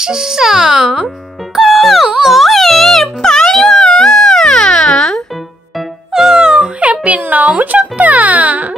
맛있어. 콩, 뭐해? 빨리 와. 어, 햇빛 너무 좋다.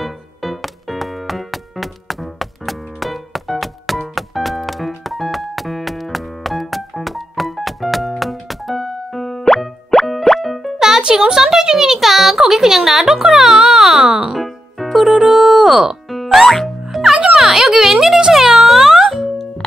나 지금 선택 중이니까 거기 그냥 놔둬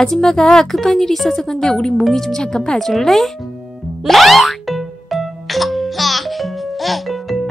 아줌마가 급한 일이 있어서 근데 우리 몽이 좀 잠깐 봐줄래? 네?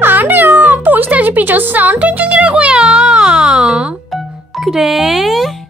안 해요. 보시다시피 저 선택 중이라고요. 그래?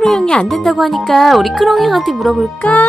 뽀로로 형이 안 된다고 하니까 우리 크롱 형한테 물어볼까?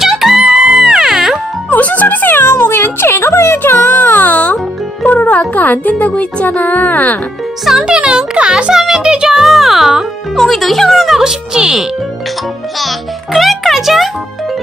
잠깐! 무슨 소리세요? 뭐 그냥 제가 봐야죠. 뽀로로 아까 안 된다고 했잖아. 선택은 가서 하면 되죠. 몽이도 형이랑 가고 싶지? 그래 가자.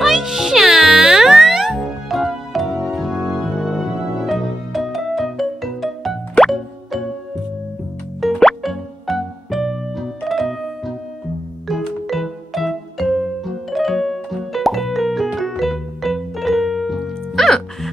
어이샤.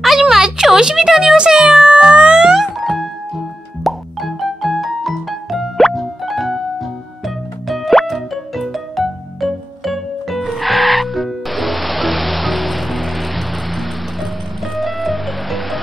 아줌마 조심히 다녀오세요.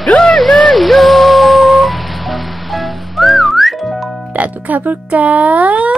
룰룰루! 나도 가볼까?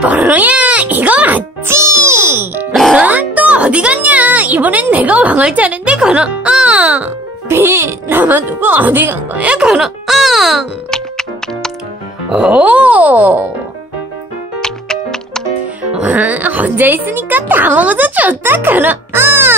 뽀로로야 이거 맞지? 어? 또 어디 갔냐? 이번엔 내가 왕을 차는데 가라 어. 비 나만 두고 어디 간 거야 가라 어. 오 와, 혼자 있으니까 다 먹어서 좋다 가라 어.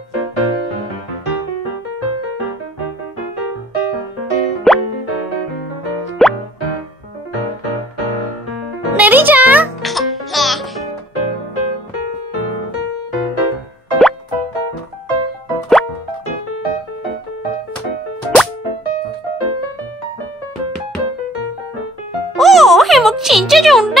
진짜 좋은데?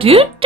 슈뚜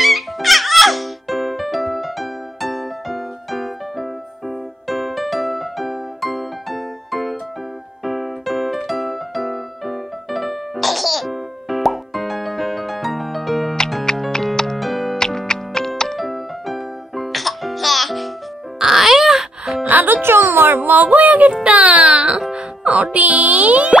뭘 먹어야겠다 어디?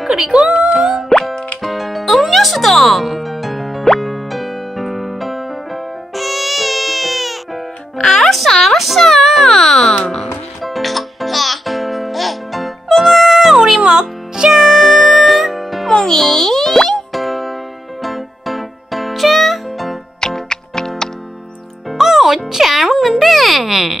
잘 먹는데.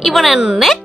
이번엔 내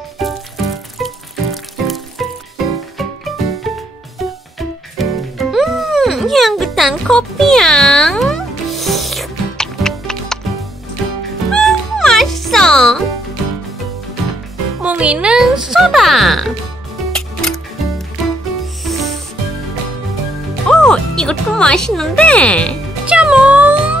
맛있는데. 짜몽.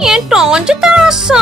얘 또 언제 따랐어?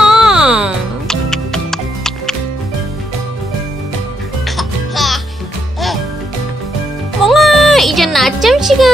몽아, 이제 낮잠 시간.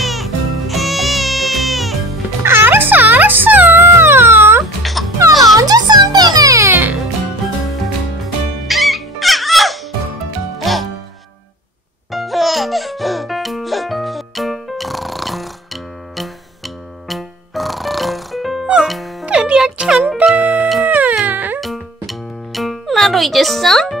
썬텐.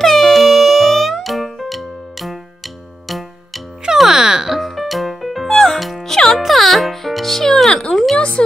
좋아. 어, 좋다. 시원한 음료수.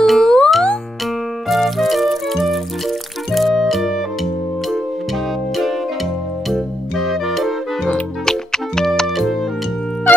아,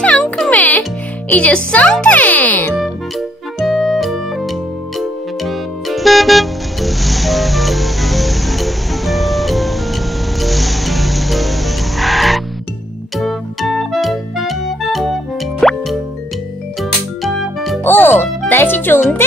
상큼해. 이제 썬 오, 날씨 좋은데?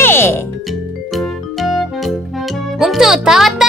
몽투, 다 왔다!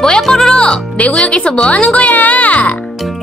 뭐야, 뽀로로! 내 구역에서 뭐 하는 거야?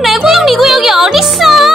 내 구역, 네 구역이 어딨어?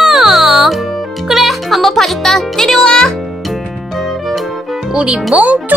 봐줬다. 내려와. 우리 몽투.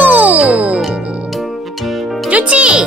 좋지?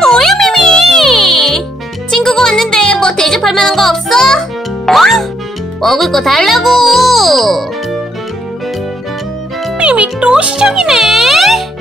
뭐야, 미미? 친구가 왔는데 뭐 대접할 만한 거 없어? 어? 먹을 거 달라고. 미미 또 시작이네.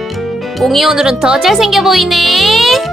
몽이 오늘은 더 잘생겨 보이네.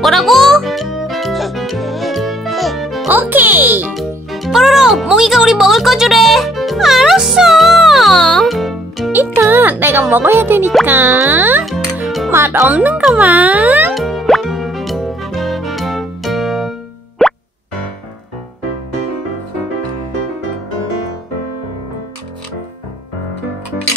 뭐라고? 오케이. 뽀로로, 몽이가 우리 먹을 거 주래. 알았어. 이따 내가 먹어야 되니까. 맛 없는 거만.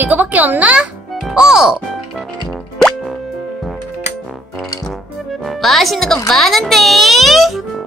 게 이거밖에 없나? 어! 맛있는 거 많은데?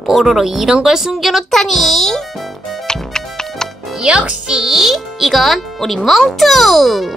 뽀로로 이런 걸 숨겨놓다니. 역시, 이건 우리 멍투!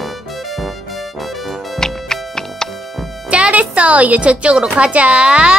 잘했어. 이제 저쪽으로 가자.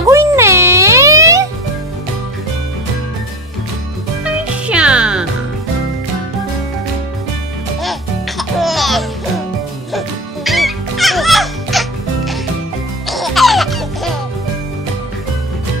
자고 있네. 아샤.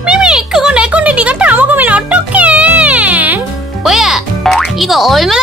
미미, 그거 내 건데 네가 다 먹으면 어떡해? 뭐야? 이거 얼마나